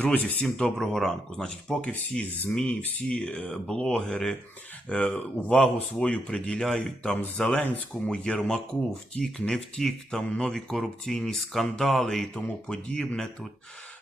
Друзі, всім доброго ранку. Значить, поки всі ЗМІ, всі е, блогери е, увагу свою приділяють там Зеленському, Єрмаку, втік, не втік, там нові корупційні скандали і тому подібне. Тут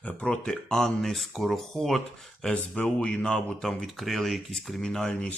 е, проти Анни Скороход, СБУ і НАБУ там відкрили якісь кримінальні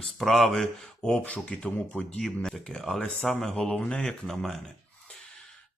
справи, обшук і тому подібне. Таке. Але саме головне, як на мене,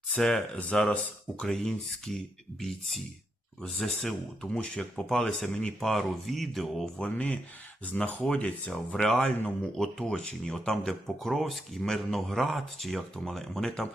це зараз українські бійці ЗСУ. Тому що як попалися мені пару відео, вони знаходяться в реальному оточенні. Отам, де Покровський, Мирноград, чи як то мале, вони там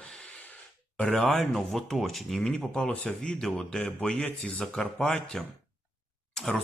реально в оточенні. І мені попалося відео, де боєць із Закарпаття.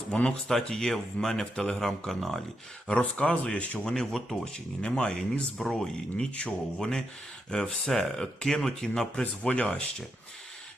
Воно, кстати, є в мене в телеграм-каналі. Розказує, що вони в оточенні. Немає ні зброї, нічого. Вони е, все кинуті на призволяще.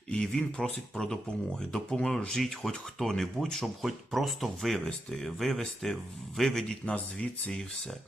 І він просить про допомоги. Допоможіть хоч хто-небудь, щоб хоч просто вивести, вивести, виведіть нас звідси і все.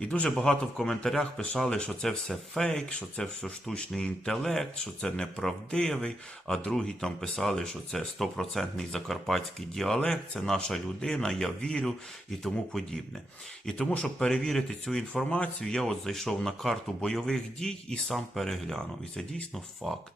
І дуже багато в коментарях писали, що це все фейк, що це все штучний інтелект, що це неправдивий, а другі там писали, що це стопроцентний закарпатський діалект, це наша людина, я вірю і тому подібне. І тому, щоб перевірити цю інформацію, я от зайшов на карту бойових дій і сам переглянув. І це дійсно факт.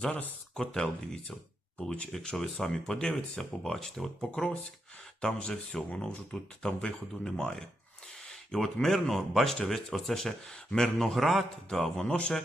Зараз котел, дивіться, якщо ви самі подивитеся, побачите, от Покровськ, там вже все, воно вже тут там виходу немає. І от мирно, бачите, оце ще Мирноград, да, воно ще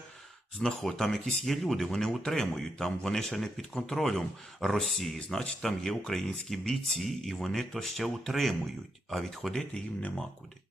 знаходить. Там якісь є люди, вони утримують, там вони ще не під контролем Росії. Значить, там є українські бійці, і вони то ще утримують, а відходити їм нема куди.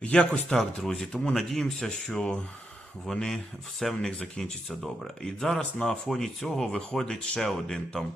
Якось так, друзі. Тому надіємося, що вони все в них закінчиться добре. І зараз на фоні цього виходить ще один там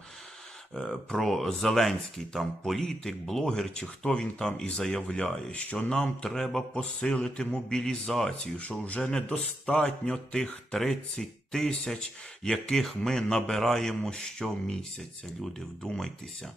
е, про Зеленський там політик, блогер чи хто він там і заявляє, що нам треба посилити мобілізацію, що вже недостатньо тих 30 тисяч, яких ми набираємо щомісяця. Люди, вдумайтеся.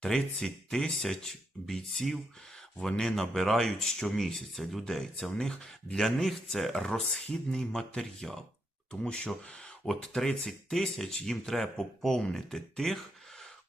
30 тисяч бійців вони набирають щомісяця людей. Це в них, для них це розхідний матеріал. Тому що от 30 тисяч їм треба поповнити тих,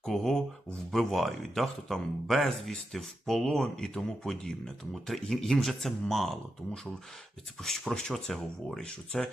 кого вбивають, да? хто там безвісти, в полон і тому подібне. Тому їм, їм же це мало, тому що це про що це говорить? Що це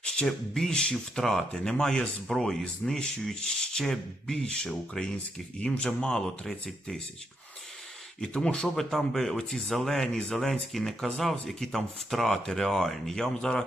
ще більші втрати, немає зброї, знищують ще більше українських, і їм вже мало 30 тисяч. І тому, що би там би оці зелені, Зеленський не казав, які там втрати реальні, я вам зараз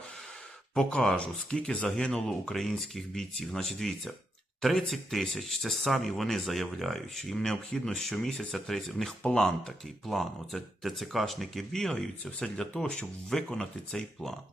покажу, скільки загинуло українських бійців. Значить, дивіться, 30 тисяч це самі вони заявляють, що їм необхідно щомісяця 30. В них план такий, план. Оце ТЦКшники бігають, це все для того, щоб виконати цей план.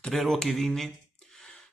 Три роки війни,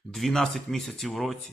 12 місяців в році,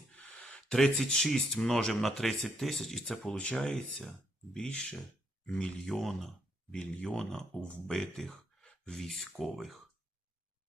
36 множимо на 30 тисяч, і це виходить більше мільйона, мільйона вбитих військових.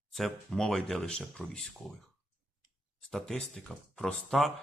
Це мова йде лише про військових. Статистика, проста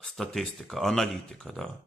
статистика, аналітика, да?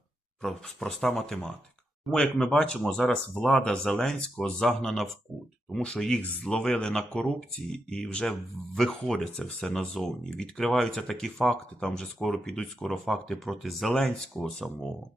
Проста математика. Тому, як ми бачимо, зараз влада Зеленського загнана в кут, тому що їх зловили на корупції і вже виходить це все назовні. Відкриваються такі факти, там вже скоро підуть скоро факти проти Зеленського самого.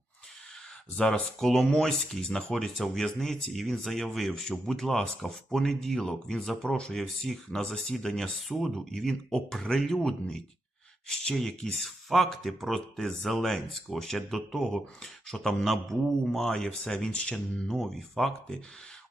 Зараз Коломойський знаходиться у в'язниці, і він заявив, що, будь ласка, в понеділок він запрошує всіх на засідання суду, і він оприлюднить ще якісь факти проти Зеленського, ще до того, що там набу має все. Він ще нові факти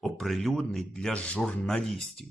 оприлюднить для журналістів.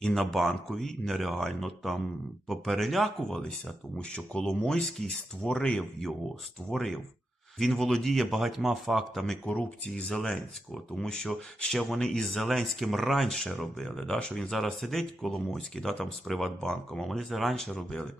І на банковій нереально там поперелякувалися, тому що Коломойський створив його, створив. Він володіє багатьма фактами корупції Зеленського, тому що ще вони із Зеленським раніше робили. Да? Що він зараз сидить Коломойський, да, там з Приватбанком, а вони це раніше робили.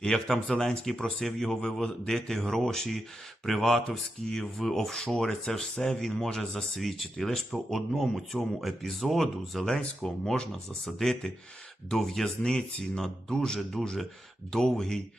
І як там Зеленський просив його виводити гроші приватовські в офшори, це все він може засвідчити. І лише по одному цьому епізоду Зеленського можна засадити до в'язниці на дуже-дуже довгий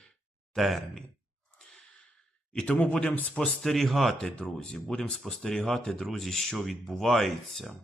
термін. І тому будемо спостерігати, друзі. Будемо спостерігати, друзі, що відбувається.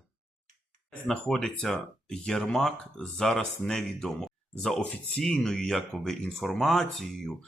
Знаходиться Єрмак, зараз невідомо. За офіційною якоби інформацією,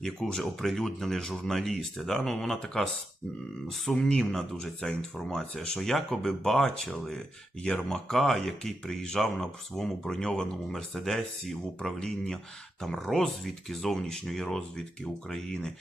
яку вже оприлюднили журналісти. Да? Ну, вона така сумнівна дуже ця інформація, що якоби бачили Єрмака, який приїжджав на своєму броньованому Мерседесі в управління там розвідки, зовнішньої розвідки України.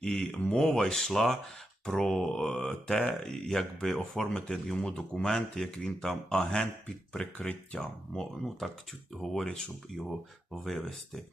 І мова йшла про е, те, як би оформити йому документи, як він там агент під прикриттям. Ну так говорять, щоб його вивезти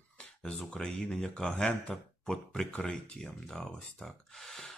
з України як агента під прикриттям. Да, ось так.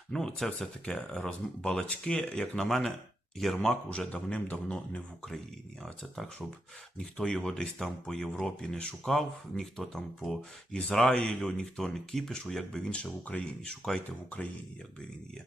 Ну, це все таке розбалачки. Як на мене, Єрмак уже давним-давно не в Україні. А це так, щоб ніхто його десь там по Європі не шукав, ніхто там по Ізраїлю, ніхто не кіпішу, якби він ще в Україні. Шукайте в Україні, якби він є.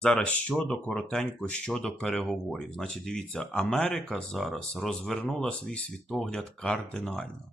Зараз щодо коротенько, щодо переговорів. Значить, дивіться, Америка зараз розвернула свій світогляд кардинально.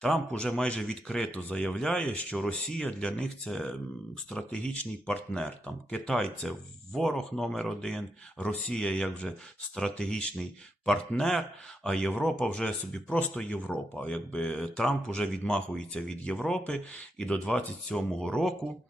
Трамп уже майже відкрито заявляє, що Росія для них це стратегічний партнер. Там Китай це ворог номер один, Росія як вже стратегічний партнер, а Європа вже собі просто Європа. Якби Трамп уже відмахується від Європи, і до 27-го року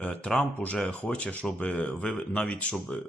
е, Трамп уже хоче, щоб ви навіть щоб е,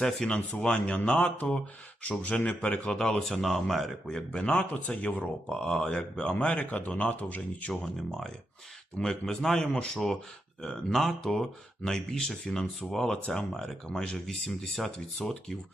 все фінансування НАТО, щоб вже не перекладалося на Америку. Якби НАТО це Європа, а якби Америка до НАТО вже нічого не має. Тому як ми знаємо, що е, НАТО найбільше фінансувала це Америка. Майже 80%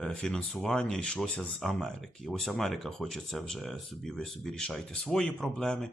е, фінансування йшлося з Америки. Ось Америка хоче це вже собі, ви собі рішаєте свої проблеми.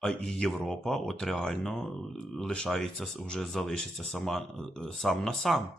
А і Європа, от реально лишається вже залишиться сама е, сам на сам.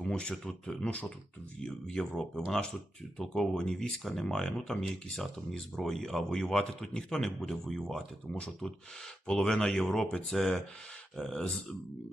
Тому що тут, ну що тут в Європі? Вона ж тут толкового ні війська немає, ну там є якісь атомні зброї, а воювати тут ніхто не буде воювати, тому що тут половина Європи це е,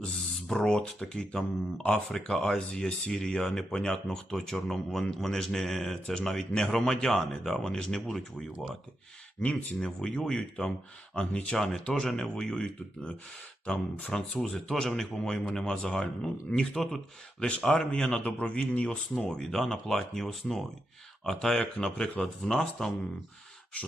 зброд, такий там Африка, Азія, Сірія, непонятно хто чорном. вон- Вони ж не це ж навіть не громадяни, да? вони ж не будуть воювати. Німці не воюють, там англічани теж не воюють, тут е, там французи теж в них, по-моєму, нема загального. Ну, ніхто тут, лише армія на добровільній основі, да, на платній основі. А так як, наприклад, в нас там, що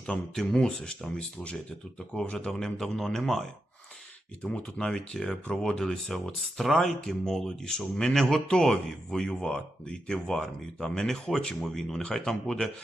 там ти мусиш там відслужити, тут такого вже давним-давно немає. І тому тут навіть е, проводилися от страйки молоді, що ми не готові воювати, йти в армію. Там, ми не хочемо війну. Нехай там буде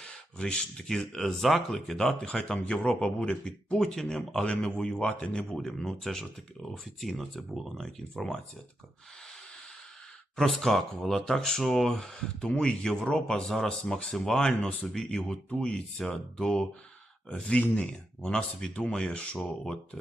такі е, заклики, да? нехай там Європа буде під Путіним, але ми воювати не будемо. Ну, це ж таке офіційно це було, навіть інформація така. Проскакувала. Так що тому і Європа зараз максимально собі і готується до війни. Вона собі думає, що от е,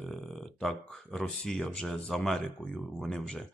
так Росія вже з Америкою, вони вже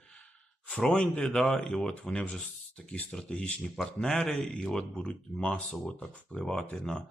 фройнди, да, і от вони вже такі стратегічні партнери, і от будуть масово так впливати на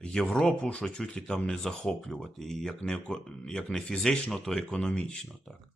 Європу, що чуть ли там не захоплювати, і як не, як не фізично, то економічно так.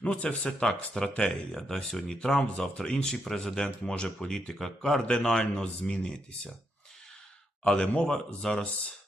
Ну, це все так, стратегія. Да? Сьогодні Трамп, завтра інший президент, може політика кардинально змінитися. Але мова зараз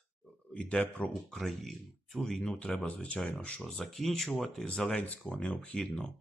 йде про Україну. Цю війну треба, звичайно, що закінчувати. Зеленського необхідно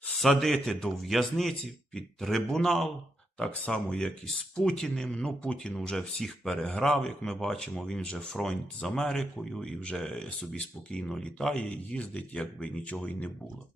садити до в'язниці під трибунал, так само, як і з Путіним. Ну, Путін вже всіх переграв, як ми бачимо. Він вже фронт з Америкою і вже собі спокійно літає, їздить, якби нічого й не було.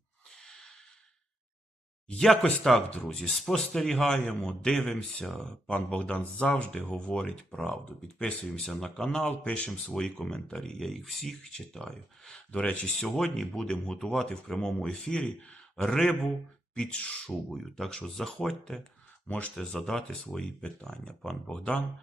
Якось так, друзі, спостерігаємо, дивимося. Пан Богдан завжди говорить правду. Підписуємося на канал, пишемо свої коментарі. Я їх всіх читаю. До речі, сьогодні будемо готувати в прямому ефірі рибу під шубою. Так що заходьте, можете задати свої питання. Пан Богдан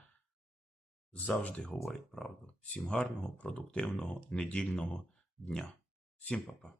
завжди говорить правду. Всім гарного, продуктивного, недільного дня. Всім па-па.